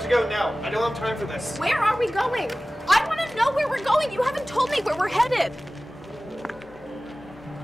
We have to go now. I don't have time for this. Where are we going? I want to know where we're going. You haven't told me where we're headed.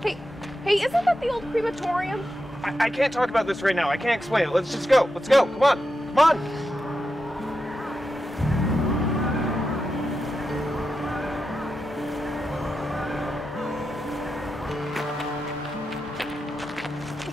Hey, hey, isn't that the old crematorium? I, I can't talk about this right now. I can't explain it. Let's just go. Let's go. Come on. Come on.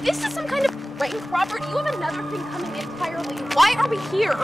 This is some kind of prank, Robert. You have another thing coming entirely. Why are we here?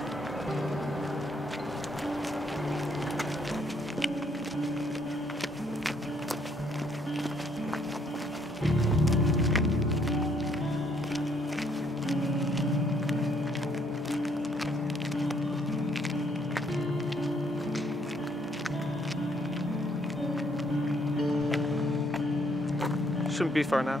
Far now.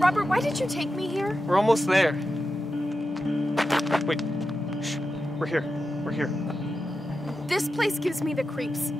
Robert, why did you take me here? We're almost there. Wait. Shh. We're here. We're here. This place gives me the creeps.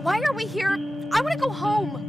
Why are we here? I want to go home.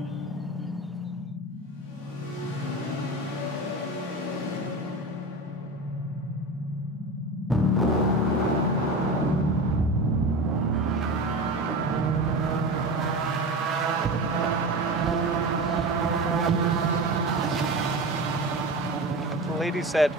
Lady said.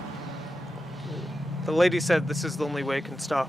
The lady said this is the only way it can stop.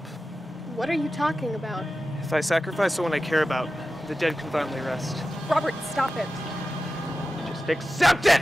What are you talking about? If I sacrifice someone I care about, the dead can finally rest. Robert, stop it. Just accept it!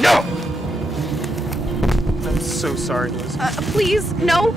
No! I'm so sorry, Liz. Uh, please, no.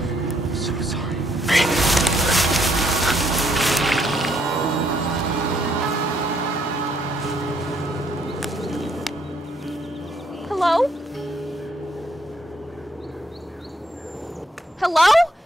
Hello?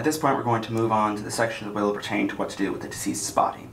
At this point, we're going to move on to the section of the will pertaining to what to do with the deceased's body.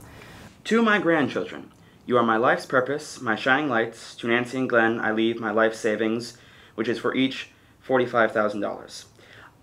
To my grandchildren, you are my life's purpose, my shining lights. To Nancy and Glenn, I leave my life savings, which is for each $45,000.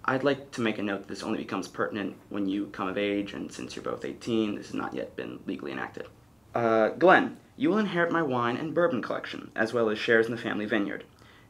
I'd like to make a note that this only becomes pertinent when you come of age, and since you're both 18, this has not yet been legally enacted. Uh, Glenn, you will inherit my wine and bourbon collection, as well as shares in the family vineyard.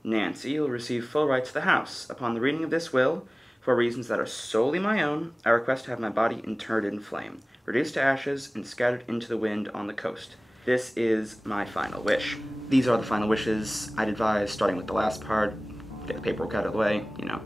Nancy you will receive full rights to the house. Upon the reading of this will, for reasons that are solely my own, I request to have my body interred in flame, reduced to ashes, and scattered into the wind on the coast. This is my final wish. These are the final wishes. I'd advise starting with the last part, get the paperwork out of the way, you know,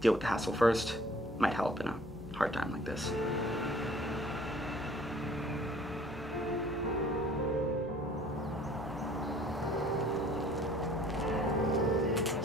deal with the hassle first. Might help in a hard time like this.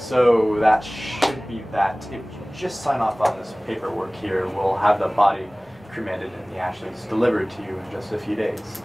So that should be that. If you just sign off on this paperwork here, we'll have the body cremated and the ashes delivered to you in just a few days.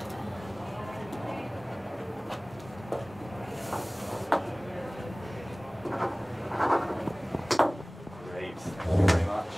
Great, thank you very much.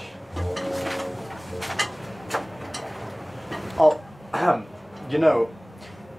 Oh, you know,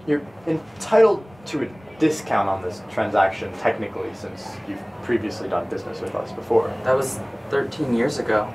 you're entitled to a discount on this transaction technically since you've previously done business with us before. That was 13 years ago.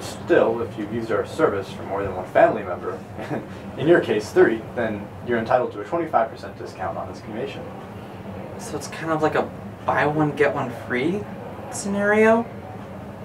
Still, if you've used our service for more than one family member, in your case three, then you're entitled to a 25% discount on this cremation. So it's kind of like a buy one, get one free scenario?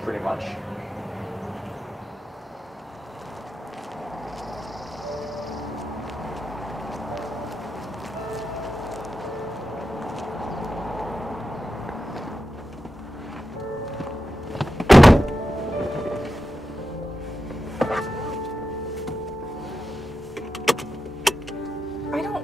Pretty much.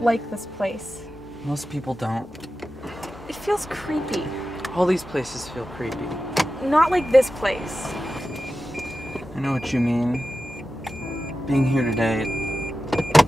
Like this place. Most people don't. It feels creepy. All these places feel creepy. Not like this place. I know what you mean. Being here today,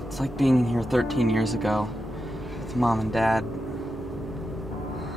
it's like being here 13 years ago with mom and dad.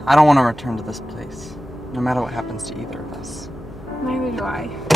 I don't want to return to this place, no matter what happens to either of us. Neither do I.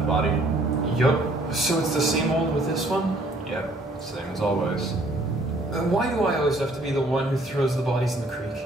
the body? Yup. So it's the same old with this one? Yep, same as always. Uh, why do I always have to be the one who throws the bodies in the creek?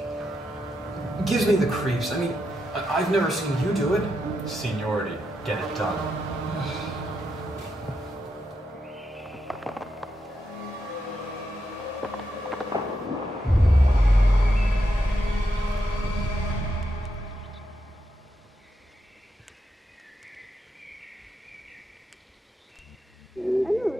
It gives me the creeps. I mean, I- I've never seen you do it. Seniority. Get it done.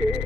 Nancy!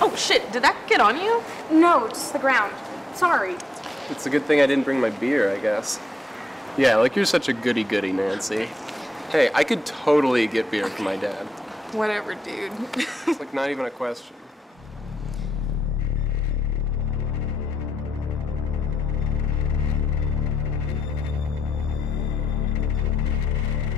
Oh shit, did that get on you? No, just the ground. Sorry. It's a good thing I didn't bring my beer, I guess. Yeah, like you're such a goody goody, Nancy. Hey, I could totally get beer for my dad. Whatever, dude. It's like not even a question.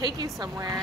Take you somewhere.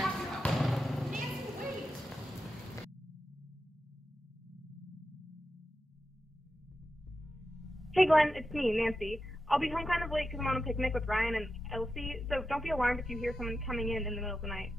Hey Glenn, it's me, Nancy. I'll be home kind of late because I'm on a picnic with Ryan and Elsie, so don't be alarmed if you hear someone coming in in the middle of the night.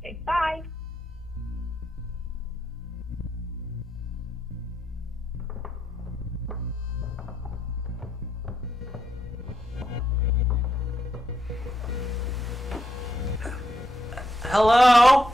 Okay, bye. Hello?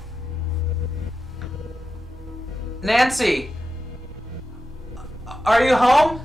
Nancy? Are you home?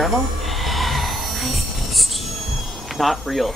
Grandma? I've missed you. Not real.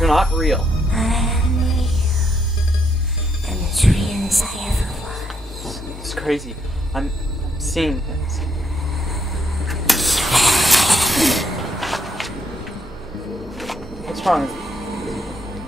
You're not real. I am real. And as real as I ever was. It's crazy. I'm seeing things. What's wrong?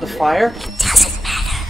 The fire? It doesn't matter.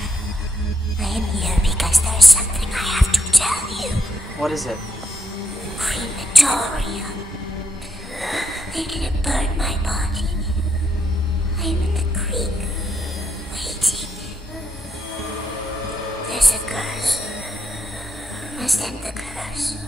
I am here because there's something I have to tell you. What is it? Crematorium. They're gonna my body. I'm in the creek, waiting. There's a curse. I must end the curse.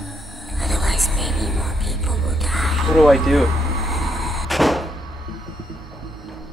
Otherwise, many more people will die. What do I do?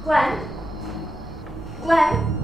Glenn? Glenn?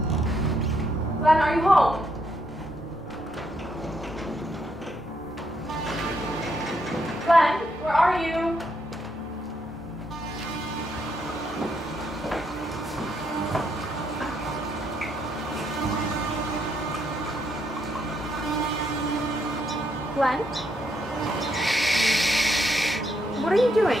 What are you doing?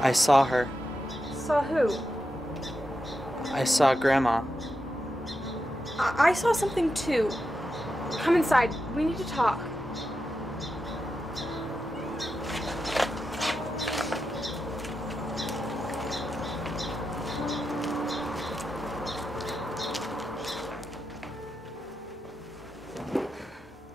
I saw her. Saw who? I saw Grandma. I, I saw something too. Come inside. We need to talk.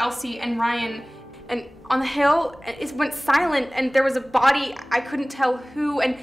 Elsie and Ryan, and on the hill, it went silent, and there was a body. I couldn't tell who, and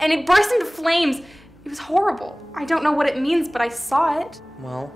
and it burst into flames. It was horrible. I don't know what it means, but I saw it. Well,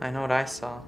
I know what I saw.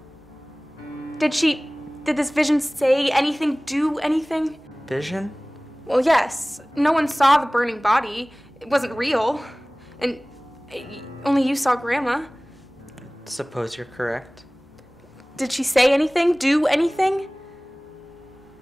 Did she? Did this vision say anything? Do anything? Vision? Well, yes. No one saw the burning body. It wasn't real, and uh, only you saw Grandma. Suppose you're correct. Did she say anything? Do anything?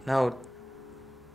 No,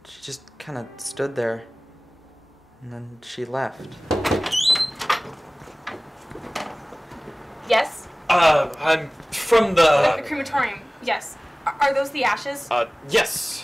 she just kind of stood there. And then she left. Yes. Uh, I'm from the. the crematorium. Yes. Are, are those the ashes? Uh, yes.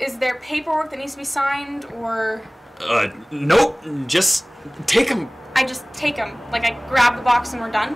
Is there paperwork that needs to be signed, or Uh, nope. Just take them. I just take them? Like I grab the box and we're done?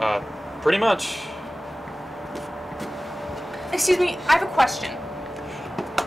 Uh, pretty much. Excuse me. I have a question.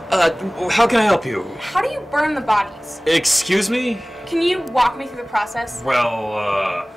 Uh, how can I help you? How do you burn the bodies? Excuse me? Can you walk me through the process? Well, uh,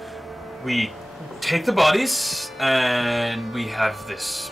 we take the bodies and we have this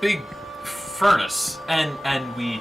big furnace and and we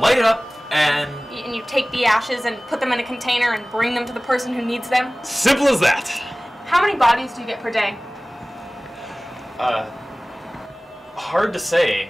light it up and And you take the ashes and put them in a container and bring them to the person who needs them? simple as that. How many bodies do you get per day? Uh, hard to say.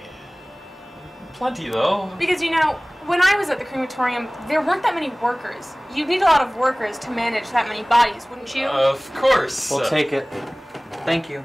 Plenty though. Because you know, when I was at the crematorium, there weren't that many workers. You'd need a lot of workers to manage that many bodies, wouldn't you? Of course. We'll take it. Thank you.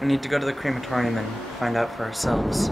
We need to go to the crematorium and find out for ourselves.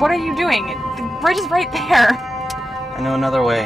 What are you doing? The bridge is right there. I know another way.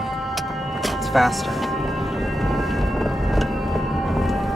It's faster.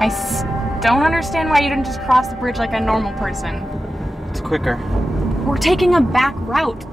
I s- don't understand why you didn't just cross the bridge like a normal person. It's quicker. We're taking a back route.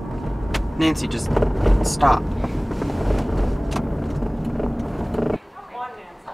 Nancy, just stop. Come on, Nancy.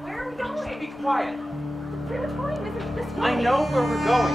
Where are we going? Be quiet. The crematorium isn't this way. I know where we're going.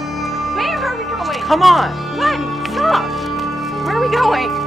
Where are we going? Come on! Glenn, stop! Where are we going?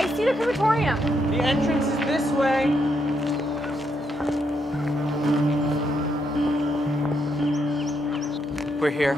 I see the crematorium. The entrance is this way. We're here.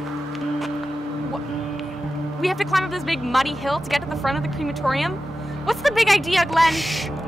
We have to climb up this big muddy hill to get to the front of the crematorium. What's the big idea, Glenn? That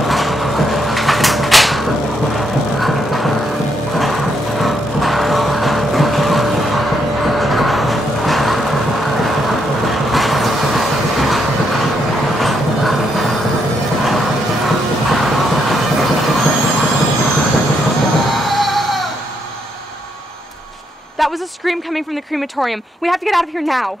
was a scream coming from the crematorium. We have to get out of here now.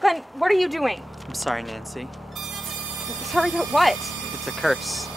Glenn, what are you doing? I'm sorry, Nancy. Sorry about what? It's a curse.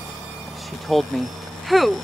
She told me. Who?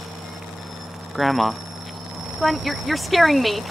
Grandma. Glenn, you're, you're scaring me.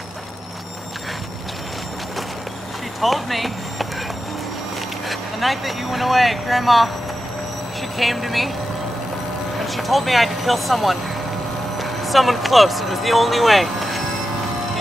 She told me. The night that you went away, Grandma, she came to me and she told me I had to kill someone. Someone close. It was the only way.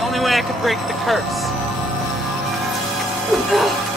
The only way I could break the curse.